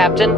Captain.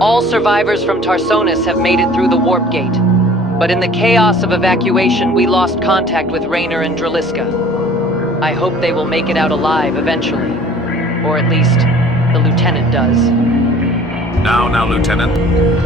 All survivors from Tarsonis have made it through the warp gate. But in the chaos of evacuation, we lost contact with Raynor and Draliska. I hope they will make it out alive eventually. Or at least, the Lieutenant does. Now, now, Lieutenant.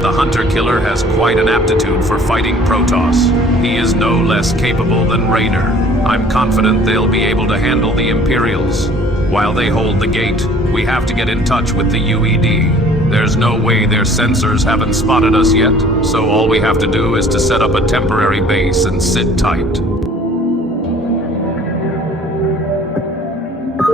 The Hunter Killer has quite an aptitude for fighting Protoss. He is no less capable than Raynor. I'm confident they'll be able to handle the Imperials. While they hold the gate, we have to get in touch with the UED. There's no way their sensors haven't spotted us yet, so all we have to do is to set up a temporary base and sit tight.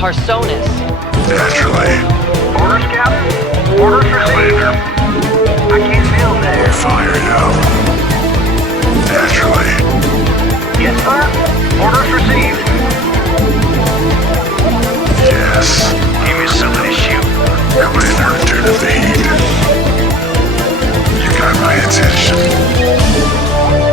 Gate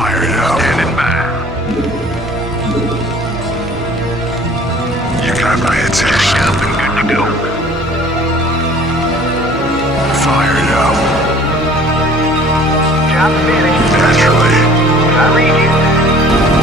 Fired up. Standing by. You got my attention. Up and good to go. Fired up. Job finished. Naturally. I read you.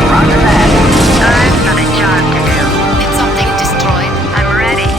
Roger that. I've got a job to do. Did something destroyed? I'm ready.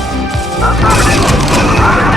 Affirmative. Roger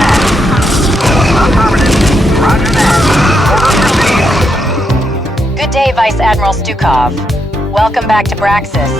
received. Vice Admiral Stukov. Welcome back to Braxis.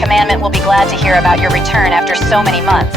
Commandment will be glad to hear about your return after so many months.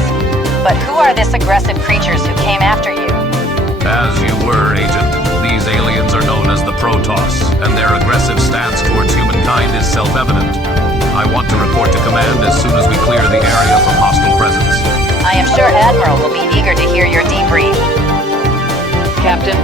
But who are this aggressive creatures who came after you? As you were, Agent, these aliens are known as the Protoss, and their aggressive stance towards humankind is self-evident. I want to report to command as soon as we clear the area from hostile presence. I am sure Admiral will be eager to hear your debrief. Captain,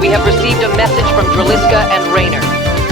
we have received a message from Draliska and Raynor.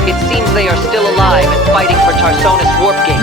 It seems they are still alive and fighting for Tarsonis Warp Gate.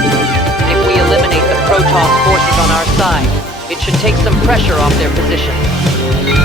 If we eliminate the Protoss forces on our side, it should take some pressure off their position.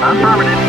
Affirmative.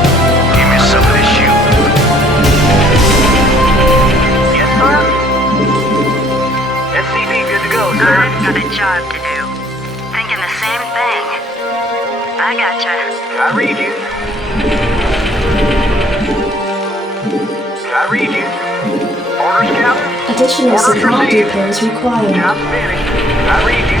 Supply received. depots required. Job's finished. I read you.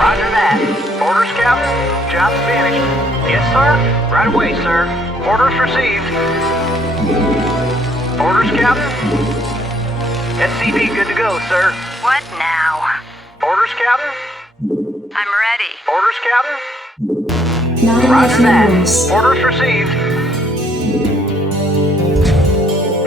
Roger that. Orders, Captain. Job's finished. Yes, sir. Right away, sir. Orders received. Orders, Captain. SCP good to go, sir. What now? Orders, Captain. I'm ready. Orders, Captain. Not Roger that. minerals. Orders received.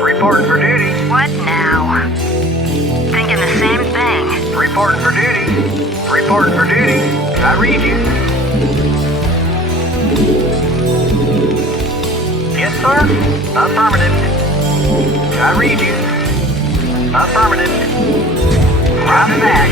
Reporting for duty. What now? Reporting for duty. Reporting for duty. I read you. Yes, sir. Affirmative. I read you. Affirmative. Roger that.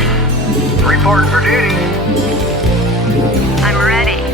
Reporting for duty. I'm ready.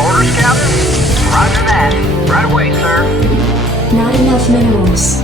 Orders, Captain? Roger that. Right away, sir. Not enough minerals.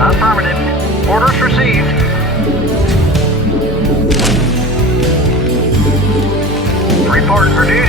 Affirmative. Orders received. Reporting for duty.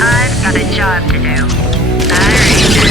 I've got a job to do. I read you.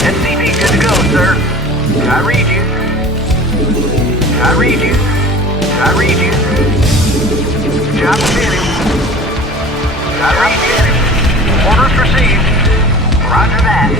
SCP good to go, sir. I read you. I read you. I read you. Job finished. I read you. Orders received. Roger that.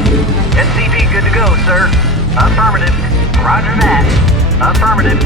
SCP good to go, sir. Affirmative. Roger that. Affirmative.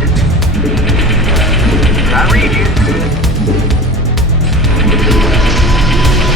I read you.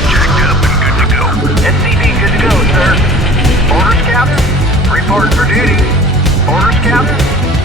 Checked up and good to go. SCP good to go, sir. Orders, Captain? Reporting for duty. Orders, Captain?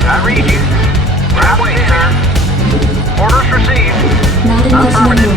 I read you. Right away, sir. Orders received. Not Affirmative.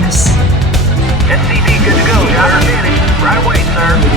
SCP good to go, finished. Right away, sir.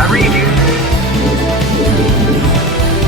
I read you.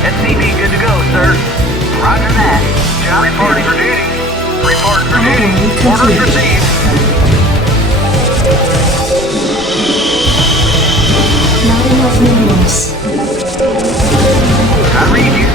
SCP good to go, sir. Roger that. Job reporting for duty. Reporting for duty. Orders received. Not enough minerals. I read you.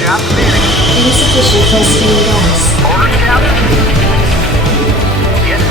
Job finished. Insufficient phosphine gas. Orders, Captain?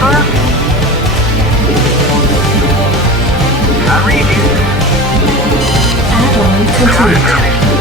Yes. I read you. Add-on Job complete.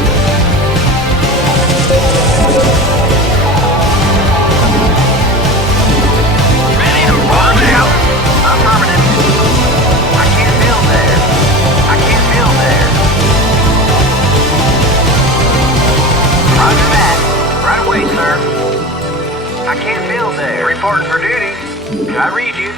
I read you.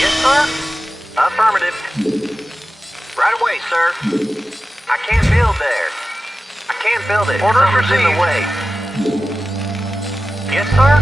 Yes, sir? Affirmative. Right away, sir. I can't build there. I can't build it. Orders received. in the way. Yes, sir.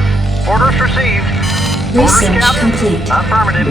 Orders received. Orders, Research Captain. complete. Affirmative.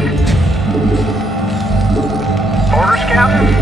Orders, Captain.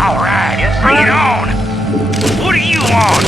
All right, Yes, sir. bring it on. What do you want?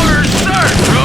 Orders, sir.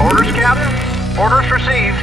Orders, Captain. Orders received.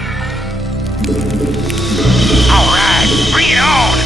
All right, bring it on.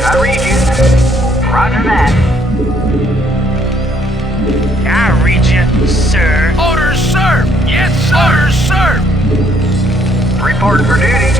I read you. Roger that. I read you, sir. Orders, sir. Yes, sir. Orders, sir. Reporting for duty.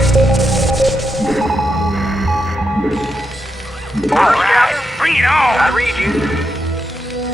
It I read you.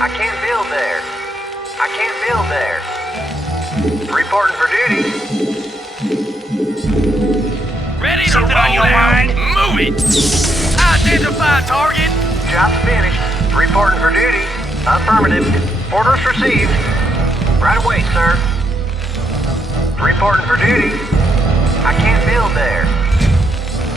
I can't build there. I can't build there. Reporting for duty. Ready to on mind? Move it. Identify target. Job's finished. Reporting for duty. Affirmative. Orders received. Right away, sir. Reporting for duty. I can't build there.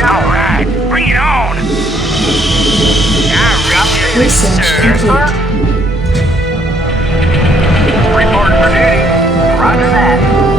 Order All scout. right, bring it on. I Job's read Research sir. Yes, for duty. Roger that.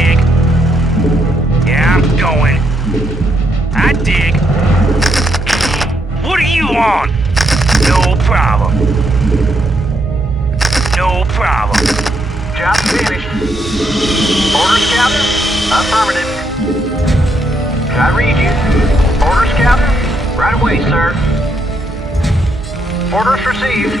Orders received.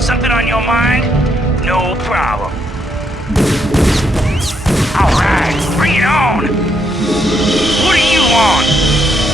Something on your mind? No problem. All right, bring it on. What are you on?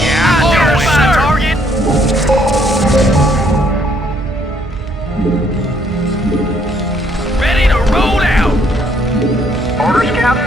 Yeah, I know it, sir. target. Ready to roll out. Order scout.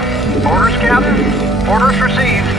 Order scout. Orders received.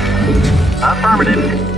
Affirmative.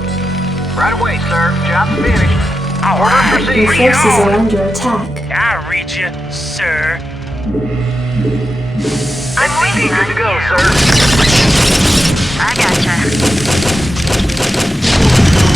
Right away, sir. Job finished. All Orders right, received. Your bring it forces are on. under attack. I read you, sir. SCV good to go, sir. I gotcha.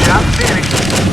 Job finished.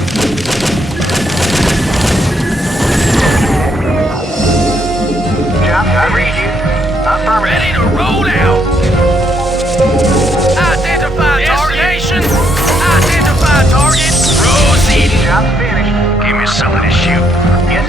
Me something to shoot. Yes,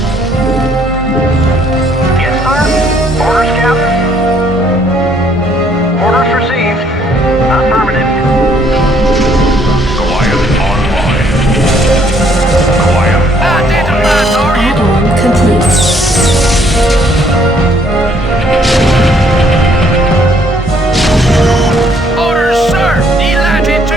sir.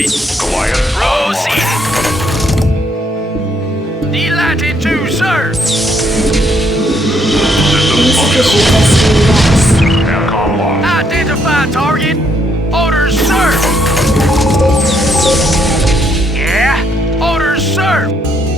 Move. Quiet Proceeding. Delighted to, sir. Gas. Capcom. Identify target. Orders, sir. Yeah. Orders, sir.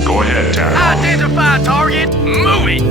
Go ahead, Capcom. Identify target. Move it.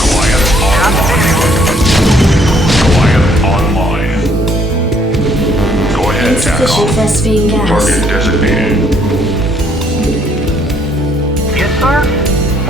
Quiet online. Quiet online. Go ahead, Insufficient Capcom. Vespine gas. Target designated. Yes, sir.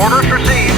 Orders received.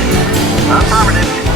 Affirmative.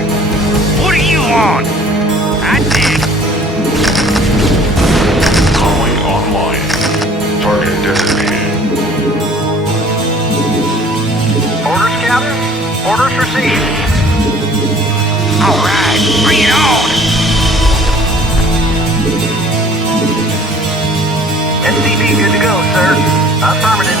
SCP good to go, sir. Affirmative.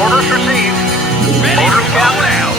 Orders received. Ready to Orders, roll Captain. out.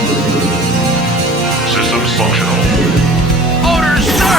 Systems functional. Orders, sir.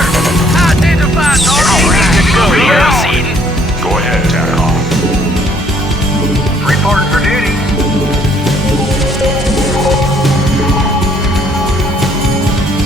Identify target. All right, good to go, sir. Go ahead, TACOM. Reporting for duty.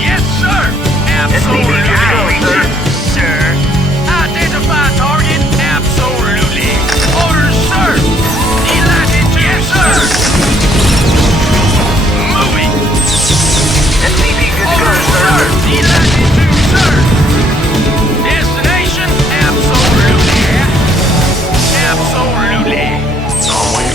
Yes, sir. Absolutely.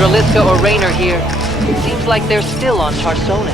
Draliska or Raynor here. It seems like they're still on Tarsonis.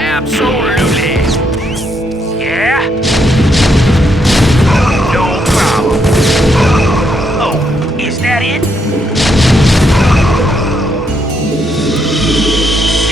Absolutely. Yeah? No problem. Oh, is that it?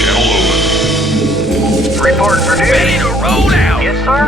Channel open. Reporting for duty. Ready to roll out. Yes, sir.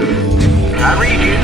I read you.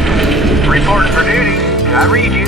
Reporting for duty. I read you.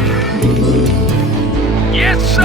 Yes, sir.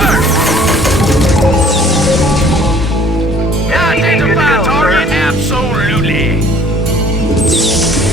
SCP good to Identify target. sir. Absolutely.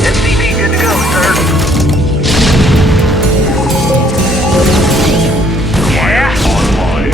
SCP good to go, sir. Yeah? Online.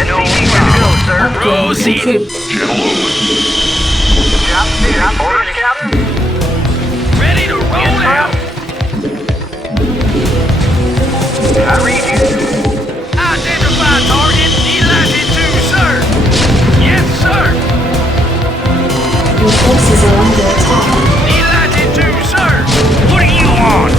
SCP good to go, sir. Proceed. complete. Channel open. Job finished. Orders, Captain. Ready to roll Yes, out. I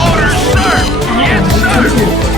Orders, sir. Yes, sir.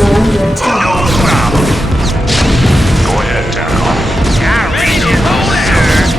No problem. Go ahead, TACOM. I read you, sir.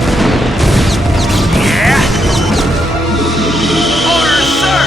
Yeah? Orders, sir.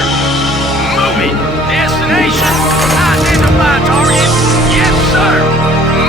Moving. Destination. Identify target. Yes, sir.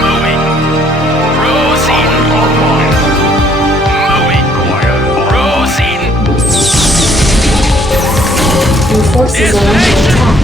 Moving. Proceeding. Online. Moving. Quiet. Proceeding. Your.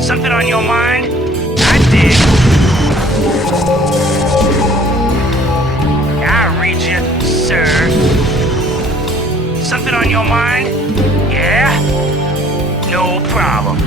Something on your mind? I did. I read you, sir. Something on your mind? Yeah? No problem.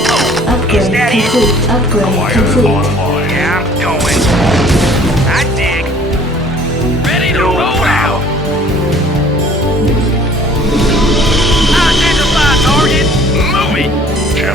Oh, upgrade is that complete. it? Upgrade oh, complete. Yeah, I'm going.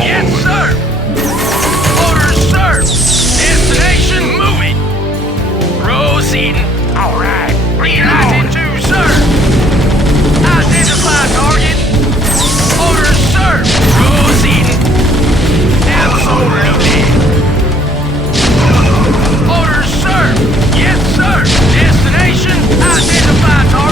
Yes, sir! Orders, sir! Destination moving! All right.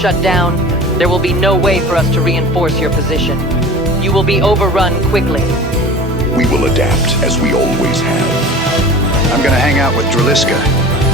shut down, there will be no way for us to reinforce your position. You will be overrun quickly. We will adapt, as we always have. I'm gonna hang out with Draliska.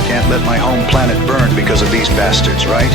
Can't let my home planet burn because of these bastards, right?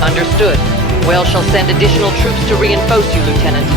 Understood. Well shall send additional troops to reinforce you, Lieutenant.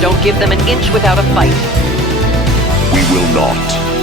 Don't give them an inch without a fight. We will not.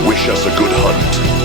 Wish us a good hunt.